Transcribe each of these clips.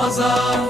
Ramazan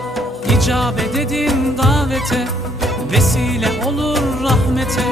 İcabet edin davete Vesile olur rahmete.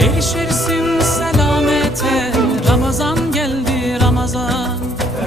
Erişirsin selamete Ramazan geldi Ramazan.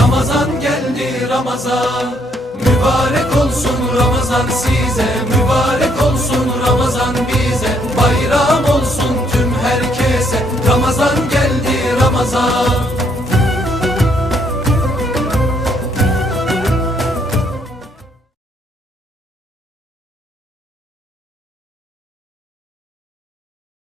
Ramazan geldi Ramazan Mübarek olsun Ramazan size. Mübarek olsun Ramazan bize Bayram olsun tüm herkese. Ramazan geldi Ramazan.